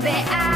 baby, I